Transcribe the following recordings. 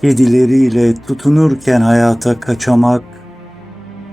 Kedileriyle tutunurken hayata kaçamak,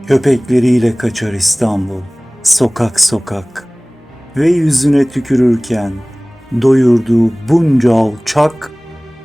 köpekleriyle kaçar İstanbul, sokak sokak. Ve yüzüne tükürürken doyurduğu bunca alçak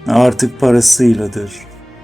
artık parasıyladır.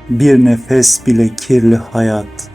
Bir nefes bile kirli hayat.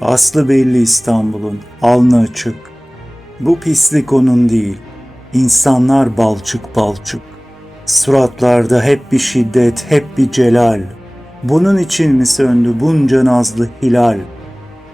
Aslı belli İstanbul'un, alnı açık. Bu pislik onun değil. İnsanlar balçık balçık. Suratlarda hep bir şiddet, hep bir celal. Bunun için mi söndü bunca nazlı hilal?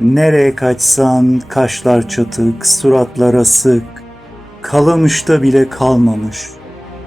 Nereye kaçsan kaşlar çatık, suratlar asık. Kalamışta bile kalmamış.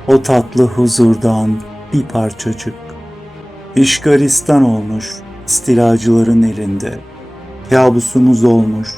O tatlı huzurdan bir parçacık. İşgalistan olmuş istilacıların elinde. Kabusumuz olmuş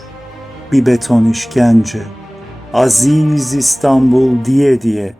bir beton işkence. Aziz İstanbul diye diye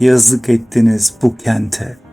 yazık ettiniz bu kente.''